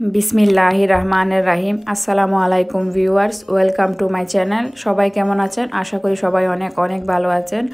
বিসমিল্লাহ রহমানের রাহিম আসসালামু আলাইকুম viewers, welcome to my channel. সবাই কেমন আছেন? আশা করি সবাই অনেক অনেক ভালো আছেন।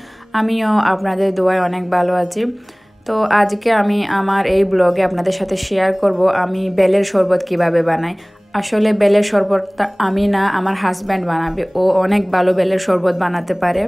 আমিও আপনাদের দোয়ায় অনেক ভালো আছি। তো আজকে আমি আমার এই ব্লগে আপনাদের সাথে শেয়ার করব আমি বেলের শরবত কীভাবে বানাই। আসলে বেলের শরবতটা আমি না, আমার হাজব্যান্ড বানাবে। ও অনেক ভালো বেলের শরবত বানাতে পারে।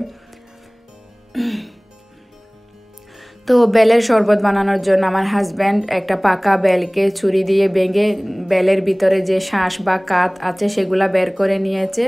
তো বেলের শরবত বানানোর জন্য আমার হাজব্যান্ড একটা পাকা বেলকে ছুরি দিয়ে ভেঙে বেলের ভিতরে যে শ্বাস বা কাত আছে সেগুলা বের করে নিয়েছে।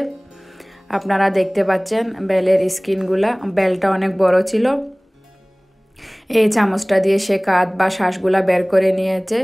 আপনারা দেখতে পাচ্ছেন বেলের স্কিনগুলা, বেলটা অনেক বড় ছিল। এই চামচটা দিয়ে সে কাত বা শ্বাসগুলা বের করে নিয়েছে।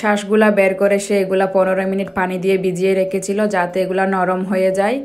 শ্বাসগুলা বের করে সে এগুলা পনেরো মিনিট পানি দিয়ে ভিজিয়ে রেখেছিল যাতে এগুলা নরম হয়ে যায়।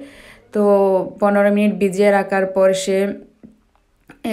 তো পনেরো মিনিট ভিজিয়ে রাখার পর সে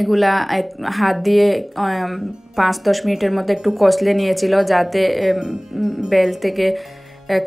এগুলা হাত দিয়ে পাঁচ দশ মিনিটের মতো একটু কষলে নিয়েছিল যাতে বেল থেকে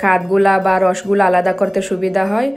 কাঠগুলা বা রসগুলো আলাদা করতে সুবিধা হয়।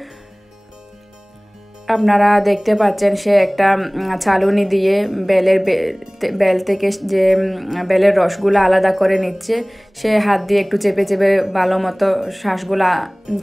আপনারা দেখতে পাচ্ছেন সে একটা চালুনি দিয়ে বেলের বেল থেকে যে বেলের রসগুলো আলাদা করে নিচ্ছে। সে হাত দিয়ে একটু চেপে চেপে ভালো মতো শ্বাসগুলা,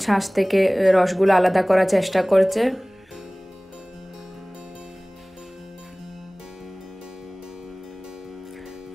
শ্বাস থেকে রসগুলো আলাদা করার চেষ্টা করছে।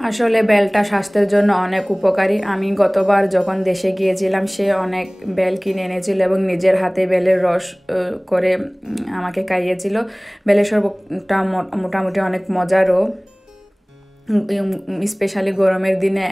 আসলে বেলটা স্বাস্থ্যের জন্য অনেক উপকারী। আমি গতবার যখন দেশে গিয়েছিলাম, সে অনেক বেল কিনে এনেছিল এবং নিজের হাতে বেলের রস করে আমাকে খাইয়েছিল। বেলের শরবতটা মোটামুটি অনেক মজারও। স্পেশালি গরমের দিনে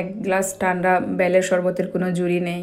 এক গ্লাস ঠান্ডা বেলের শরবতের কোনো জুড়ি নেই।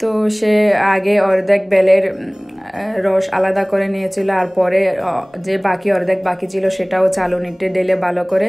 তো সে আগে অর্ধেক বেলের রস আলাদা করে নিয়েছিল আর পরে যে বাকি অর্ধেক বাকি ছিল সেটাও চালুনিতে ডেলে ভালো করে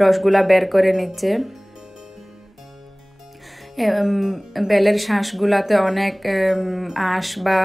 রসগুলা বের করে নিচ্ছে। বেলের শ্বাসগুলাতে অনেক আঁশ বা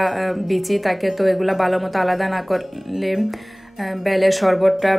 বিচি থাকে তো এগুলা ভালো মতো আলাদা না করলে বেলের শরবতটা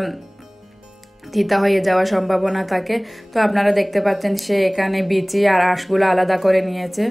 তিতা হয়ে যাওয়ার সম্ভাবনা থাকে। তো আপনারা দেখতে পাচ্ছেন সে এখানে বিচি আর আঁশগুলো আলাদা করে নিয়েছে।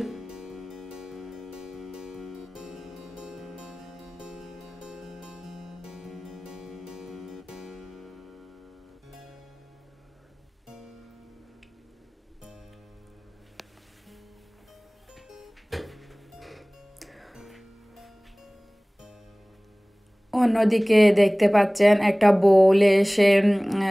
অন্যদিকে দেখতে পাচ্ছেন একটা বোলে সে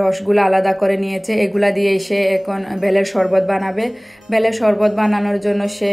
রসগুলো আলাদা করে নিয়েছে। এগুলা দিয়ে সে এখন বেলের শরবত বানাবে। বেলের শরবত বানানোর জন্য সে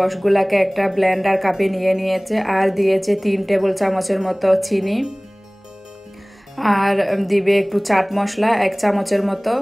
রসগুলাকে একটা ব্লেন্ডার কাপে নিয়ে নিয়েছে আর দিয়েছে তিন টেবিল চামচের মতো চিনি। আর দিবে একটু চাট মশলা, এক চামচের মতো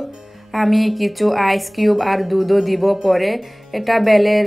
আমি কিছু আইস কিউব আর দুধও দিব পরে। এটা বেলের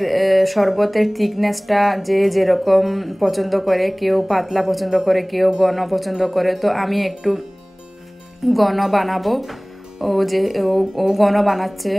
শরবতের থিকনেসটা যে যেরকম পছন্দ করে, কেউ পাতলা পছন্দ করে, কেউ ঘন পছন্দ করে, তো আমি একটু ঘন বানাবো। ও যে ও ঘন বানাচ্ছে।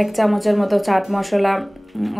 এক চামচের মতো চাট মশলা,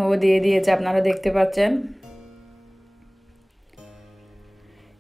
ও দিয়ে দিয়েছে, আপনারা দেখতে পাচ্ছেন।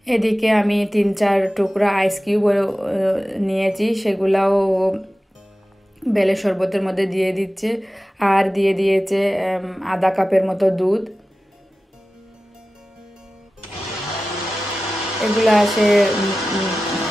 এদিকে আমি তিন চার টুকরা আইস কিউব নিয়েছি, সেগুলাও বেলের শরবতের মধ্যে দিয়ে দিচ্ছে। আর দিয়ে দিয়েছে আধা কাপের মতো দুধ। এগুলা সে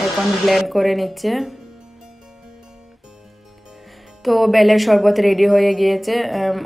এখন ব্লেন্ড করে নিচ্ছে। তো বেলের শরবত রেডি হয়ে গিয়েছে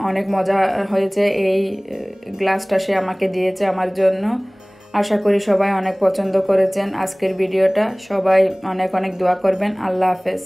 অনেক মজা হয়েছে। এই গ্লাসটা সে আমাকে দিয়েছে আমার জন্য। আশা করি সবাই অনেক পছন্দ করেছেন আজকের ভিডিওটা। সবাই অনেক অনেক দোয়া করবেন। আল্লাহ হাফেজ।